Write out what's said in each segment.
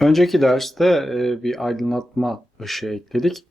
Önceki derste e, bir aydınlatma ışığı ekledik.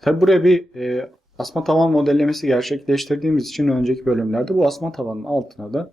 Tabi buraya bir e, asma tavan modellemesi gerçekleştirdiğimiz için önceki bölümlerde bu asma tavanın altına da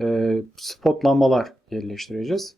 e, spot lambalar yerleştireceğiz.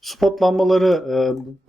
Spot lambaları e,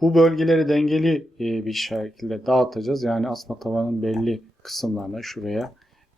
bu bölgeleri dengeli bir şekilde dağıtacağız. Yani asma tavanın belli kısımlarına şuraya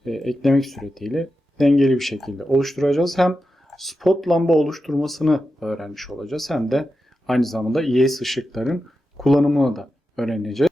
eklemek suretiyle dengeli bir şekilde oluşturacağız. Hem spot lamba oluşturmasını öğrenmiş olacağız hem de aynı zamanda IS ışıkların kullanımını da öğreneceğiz.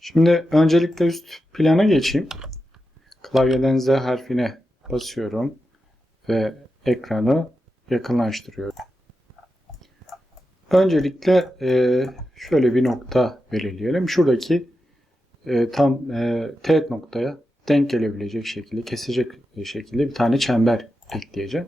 Şimdi öncelikle üst plana geçeyim. Klavyeden Z harfine basıyorum ve ekranı yakınlaştırıyorum. Öncelikle e, şöyle bir nokta belirleyelim. Şuradaki e, tam e, teğet noktaya denk gelebilecek şekilde, kesecek şekilde bir tane çember ekleyeceğim.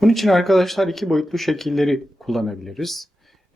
Bunun için arkadaşlar iki boyutlu şekilleri kullanabiliriz.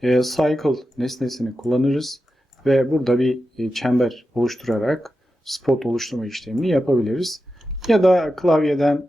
E, cycle nesnesini kullanırız ve burada bir e, çember oluşturarak spot oluşturma işlemini yapabiliriz. Ya da klavyeden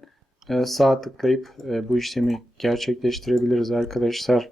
e, sağ tıklayıp bu işlemi gerçekleştirebiliriz arkadaşlar.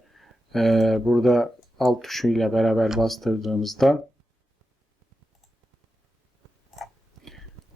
Burada alt tuşuyla beraber bastırdığımızda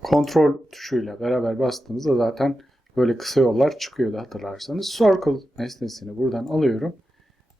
kontrol tuşuyla beraber bastığımızda zaten böyle kısa yollar çıkıyordu hatırlarsanız. Circle nesnesini buradan alıyorum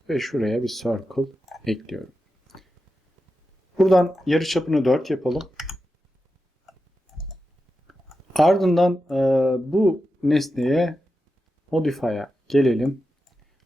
ve şuraya bir circle ekliyorum. Buradan yarıçapını 4 yapalım. Ardından e, bu nesneye modify'a gelelim.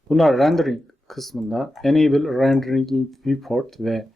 Buna rendering kısmında enable rendering in viewport ve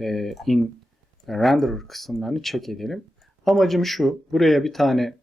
e, in renderer kısımlarını check edelim. Amacım şu. Buraya bir tane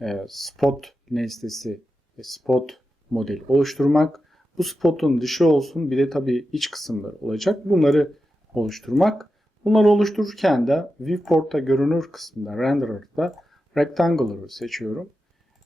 e, spot nesnesi spot model oluşturmak. Bu spotun dışı olsun bir de tabii iç kısımları olacak. Bunları oluşturmak. Bunları oluştururken de viewport'ta görünür kısmında renderer'da rectangular'ı seçiyorum.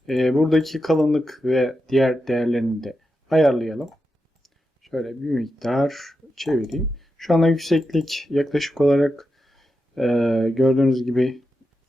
E, buradaki kalınlık ve diğer değerlerini de ayarlayalım. Şöyle bir miktar çevireyim. Şu anda yükseklik yaklaşık olarak e, gördüğünüz gibi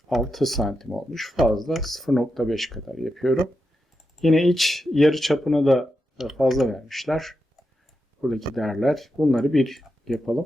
6 santim olmuş. Fazla 0.5 kadar yapıyorum. Yine iç yarı çapını da fazla vermişler. Buradaki değerler. Bunları bir yapalım.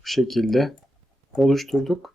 Bu şekilde oluşturduk.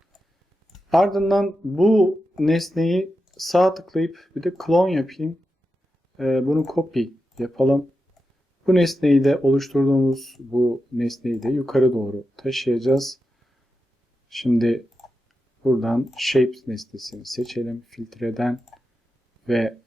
Ardından bu nesneyi sağ tıklayıp bir de klon yapayım. Ee, bunu copy yapalım. Bu nesneyi de oluşturduğumuz bu nesneyi de yukarı doğru taşıyacağız. Şimdi buradan Shapes nesnesini seçelim filtreden ve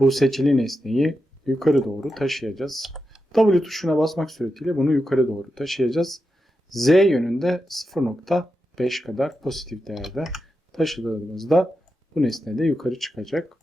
bu seçili nesneyi yukarı doğru taşıyacağız. W tuşuna basmak suretiyle bunu yukarı doğru taşıyacağız. Z yönünde 0.5 kadar pozitif değerde taşıdığımızda bu nesne de yukarı çıkacak.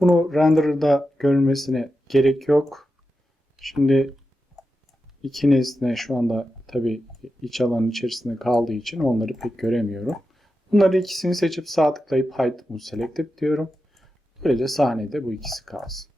Bunu renderer'da görülmesine gerek yok. Şimdi iki nesne şu anda tabi iç alanın içerisinde kaldığı için onları pek göremiyorum. Bunları ikisini seçip sağ tıklayıp Hide Unselected diyorum. Böylece sahnede bu ikisi kalsın.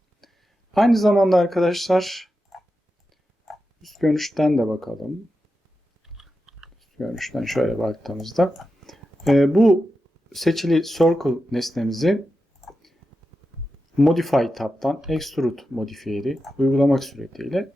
Aynı zamanda arkadaşlar üst görünüşten de bakalım. Üst görünüşten şöyle baktığımızda e, bu seçili circle nesnemizi Modify tab'dan Extrude modifiyeri uygulamak suretiyle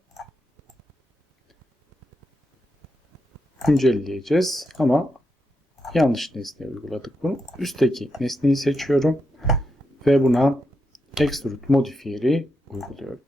güncelleyeceğiz. Ama yanlış nesneye uyguladık bunu. Üstteki nesneyi seçiyorum ve buna Extrude modifiyeri uyguluyorum.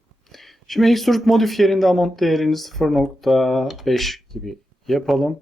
Şimdi Extrude modifiyerinde amount değerini 0.5 gibi yapalım.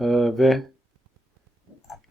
Ee, ve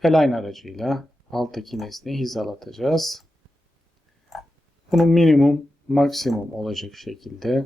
Align aracıyla alttaki nesneyi hizalatacağız. Bunun minimum maksimum olacak şekilde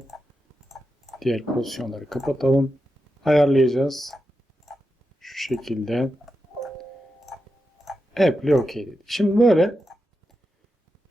diğer pozisyonları kapatalım. Ayarlayacağız. Şu şekilde. Apply OK dedik. Şimdi böyle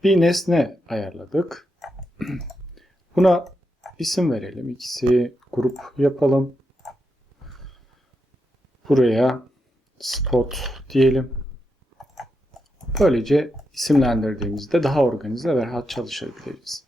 bir nesne ayarladık. Buna isim verelim. İkisi grup yapalım. Buraya spot diyelim. Böylece isimlendirdiğimizde daha organize ve rahat çalışabiliriz.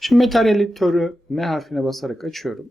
Şimdi materyal editörü M harfine basarak açıyorum.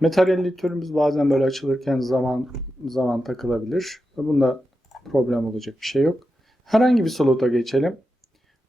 Materyal editörümüz bazen böyle açılırken zaman zaman takılabilir. Bunda problem olacak bir şey yok. Herhangi bir slota geçelim.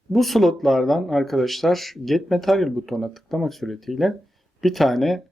Bu slotlardan arkadaşlar Get Material butonuna tıklamak suretiyle bir tane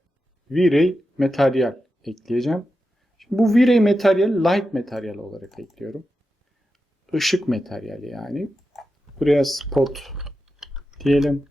V-Ray materyal ekleyeceğim. Şimdi bu V-Ray materyal light materyal olarak ekliyorum. Işık materyali yani. Buraya spot diyelim.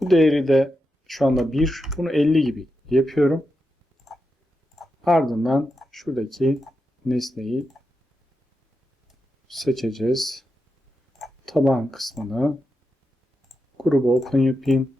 Bu değeri de şu anda 1. Bunu 50 gibi yapıyorum. Ardından şuradaki nesneyi seçeceğiz. Taban kısmını grubu open yapayım.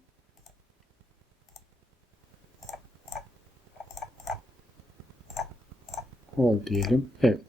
All diyelim. Evet.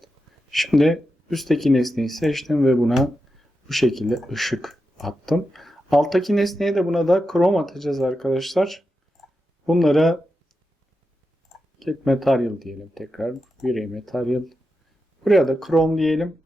Şimdi üstteki nesneyi seçtim ve buna bu şekilde ışık attım. Alttaki nesneye de buna da chrome atacağız arkadaşlar. Bunlara get material diyelim tekrar. Virey material. Buraya da chrome diyelim.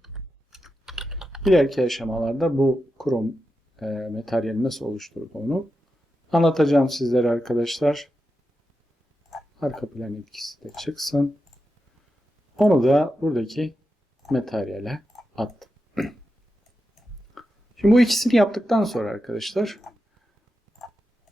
İleriki aşamalarda bu chrome e, materyali nasıl oluşturduğunu anlatacağım sizlere arkadaşlar. Arka plan etkisi de çıksın. Onu da buradaki materyale attım. Şimdi bu ikisini yaptıktan sonra arkadaşlar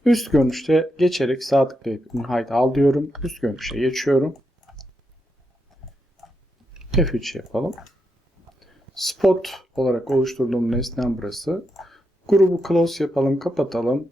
üst görünüşte geçerek sağ tıklayıp Unhide al diyorum. Üst görünüşe geçiyorum. F3 yapalım. Spot olarak oluşturduğum nesnem burası. Grubu close yapalım, kapatalım.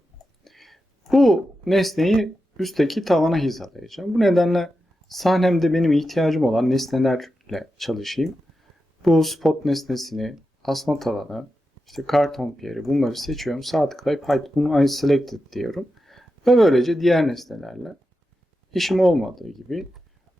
Bu nesneyi üstteki tavana hizalayacağım. Bu nedenle sahnemde benim ihtiyacım olan nesnelerle çalışayım. Bu spot nesnesini, asma tavanı, işte karton piyeri bunları seçiyorum. Sağ tıklayıp hide bunu I selected diyorum. Ve böylece diğer nesnelerle işim olmadığı gibi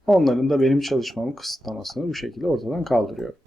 onların da benim çalışmamı kısıtlamasını bu şekilde ortadan kaldırıyorum.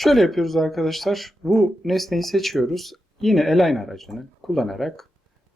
Şöyle yapıyoruz arkadaşlar. Bu nesneyi seçiyoruz. Yine align aracını kullanarak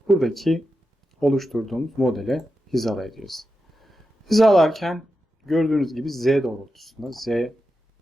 buradaki oluşturduğumuz modele hizalayacağız. Hizalarken gördüğünüz gibi Z doğrultusunda, Z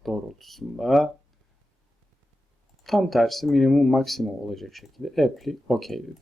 doğrultusunda tam tersi minimum maksimum olacak şekilde apply OK dedim.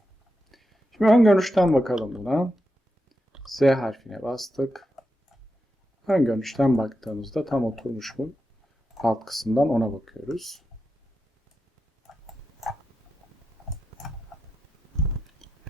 Şimdi ön görünüşten bakalım buna. Z harfine bastık. Ön görünüşten baktığımızda tam oturmuş mu? Alt kısımdan ona bakıyoruz.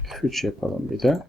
F3 yapalım bir de.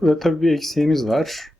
Burada tabii bir eksiğimiz var.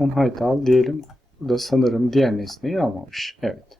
Unhide al diyelim. Burada sanırım diğer nesneyi almamış. Evet.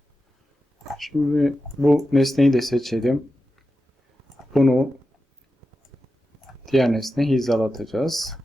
Şimdi bu nesneyi de seçelim. Bunu diğer nesne hizalatacağız.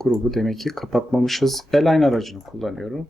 Grubu demek ki kapatmamışız. Align aracını kullanıyorum.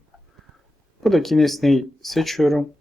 Buradaki nesneyi seçiyorum.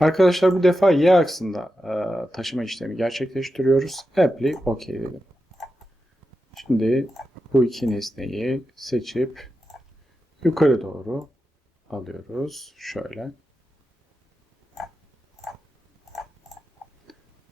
Arkadaşlar bu defa y aksında e, taşıma işlemi gerçekleştiriyoruz. Apply OK dedim. Şimdi bu iki nesneyi seçip yukarı doğru alıyoruz. Şöyle.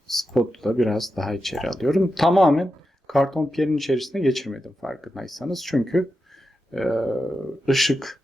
Spot'u da biraz daha içeri alıyorum. Tamamen karton piyerin içerisine geçirmedim farkındaysanız. Çünkü e, ışık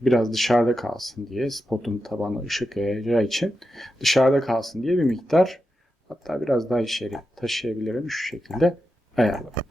biraz dışarıda kalsın diye spotun tabanı ışık yayacağı için dışarıda kalsın diye bir miktar hatta biraz daha içeri taşıyabilirim şu şekilde ayarladım.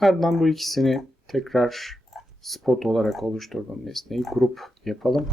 Ardından bu ikisini tekrar spot olarak oluşturduğum nesneyi grup yapalım.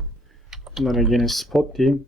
Bunlara yine spot diyeyim.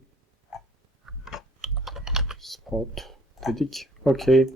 Spot dedik. Okey.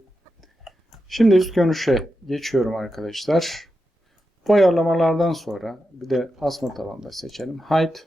Şimdi üst görünüşe geçiyorum arkadaşlar. Bu ayarlamalardan sonra bir de asma tabanda seçelim. Height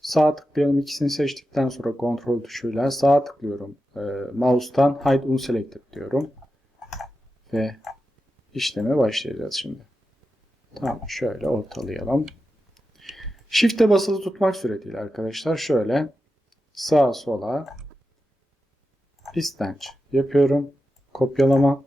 sağ tıklayalım. İkisini seçtikten sonra kontrol tuşuyla sağ tıklıyorum. E, mouse'tan Height Unselected diyorum. Ve işleme başlayacağız şimdi. Tamam şöyle ortalayalım. Shift'e basılı tutmak suretiyle arkadaşlar şöyle sağa sola istenç yapıyorum. Kopyalama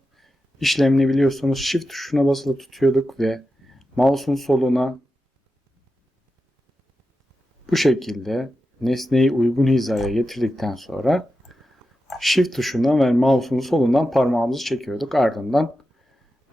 işlemini biliyorsunuz. Shift tuşuna basılı tutuyorduk ve mouse'un soluna bu şekilde nesneyi uygun hizaya getirdikten sonra Shift tuşundan ve mouse'un solundan parmağımızı çekiyorduk. Ardından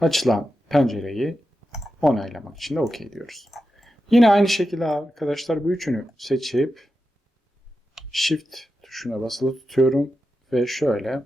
açılan pencereyi onaylamak için de OK diyoruz. Yine aynı şekilde arkadaşlar bu üçünü seçip Shift tuşuna basılı tutuyorum ve şöyle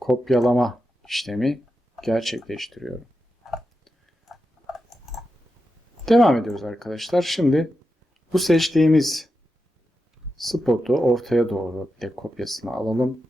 kopyalama işlemi gerçekleştiriyorum. Devam ediyoruz arkadaşlar. Şimdi bu seçtiğimiz spotu ortaya doğru bir kopyasını alalım.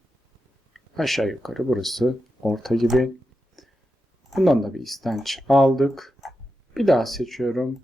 Aşağı yukarı burası orta gibi. Bundan da bir istenç aldık. Bir daha seçiyorum.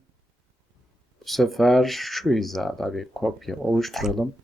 Bu sefer şu hizada bir kopya oluşturalım.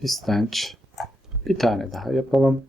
İstenç. Bir tane daha yapalım.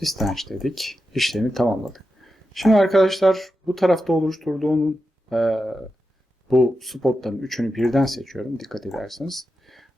İstenç dedik. İşlemi tamamladık. Şimdi arkadaşlar bu tarafta oluşturduğum e, bu spotların üçünü birden seçiyorum. Dikkat ederseniz.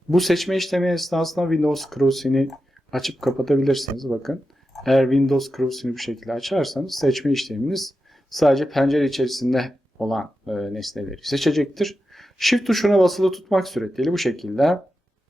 Bu seçme işlemi esnasında Windows Cruise'ini açıp kapatabilirsiniz. Bakın. Eğer Windows Cruise'ini bu şekilde açarsanız seçme işleminiz sadece pencere içerisinde olan e, nesneleri seçecektir. Shift tuşuna basılı tutmak suretiyle bu şekilde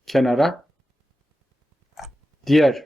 kenara diğer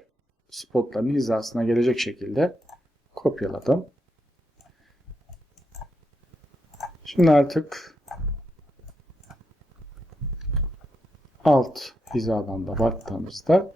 spotların hizasına gelecek şekilde kopyaladım. Şimdi artık alt hizadan da baktığımızda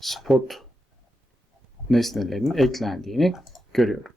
spot nesnelerinin eklendiğini görüyorum.